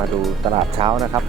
มาดูตลาดเช้านะครับ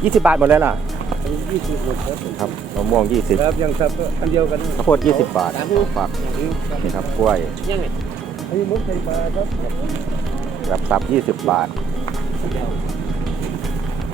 20 บาทหมดเลยล่ะยี่สิบหมดครับครับมะม่วง 20ครับยังครับอันเดียวกันข้าวโพด20 บาทฝักนี่ครับกล้วยยังไงอันนี้มุกไข่ปลาครับ แบบสับ20บาท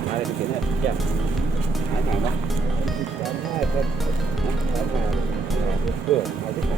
อะไรเป็นเนี่ยแก่หายหายปะสามห้าครับสามห้าเออหายที่ไหน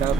ครับ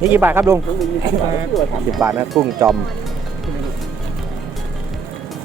นี่กี่บาทครับลุงต้องมีที่มา10บาทนะกุ้งจอม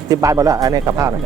10บาทหมดแล้วอันนี้กับข้าวนะ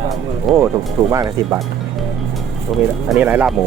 โอ้ถูกถูกมากนะ10บาทตรงนี้อันนี้อะไรลาบหมู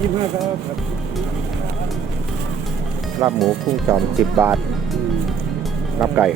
ยี่ห้าครับ ลาบหมูกุ้งจอม10บาทลาบไก่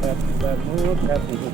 แบบแบบนู้นครับร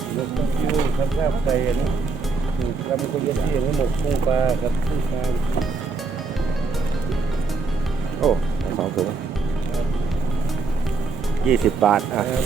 ถคิวครับลาบไก่อันนี้ครับมีคนเยอะที่อย่างนี้หมกกุ้งปลาครับกุ้งปลาโอ้สองถุง20บาทคอะรับ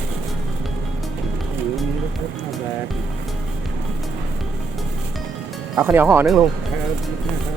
หรือมีรถรถห้าบาทเอาข้าวเหนียวห่อนึงลุงครับยี่ห้าครับ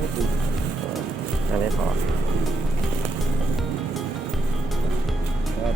อันนี้พอ ครับ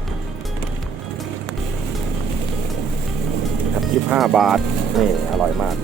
ครับ25บาท นี่ อร่อยมาก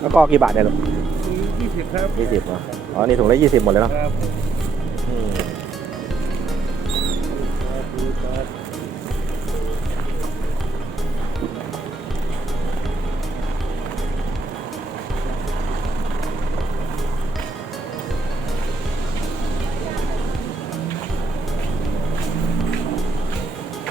แล้วก็กี่บาทเนี่ยลุงยี่สิบครับยี่สิบเหรออ๋อ นี่ถุงละยี่สิบหมดเลยเนาะครับอืมครับ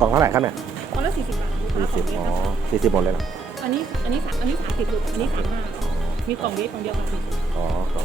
กล่องเท่าไหร่ครับเนี่ยคนละสี่สิบบาทลูกค้าสี่กสิล่บองเล็กอ๋อสี่สิบหมดเลยเหรออันนี้อันนี้สามอันนี้สามสิบลูกอันนี้สามห้ามีกล่องเล็กกล่องเดียวกับสี่สิบอ๋อกล่อง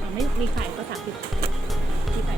อ่าไม่มีไข่ก็สามสิบที่ไข่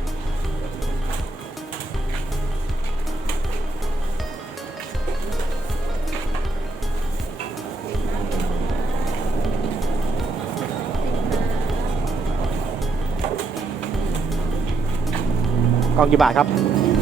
กล่องกี่บาทครับสามสิบ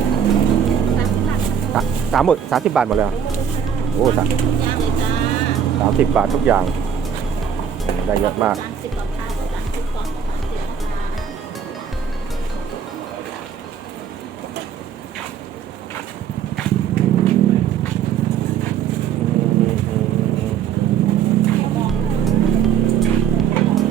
บาท สามสามหมดสามสิบบาทหมดเลยเหรอโอ้สามย่างเลยจ้าสามสิบบาททุกอย่าง ได้เยอะมาก สามสิบ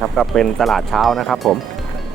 ครับก็เป็นตลาดเช้านะครับ ผม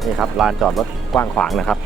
นี่ครับลานจอดรถกว้างขวางนะครับ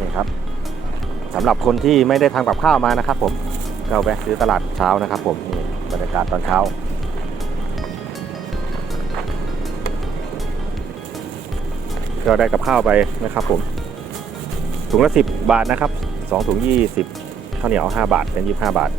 นี่ครับสำหรับคนที่ไม่ได้ทำกับข้าวมานะครับ ผมก็แวะซื้อตลาดเช้านะครับ ผมนี่บรรยากาศตอนเช้าก็ได้กับข้าวไปนะครับผมถุงละ 10 บาทนะครับ2ถุง 20ข้าวเหนียว 5 บาทเป็น 25 บาท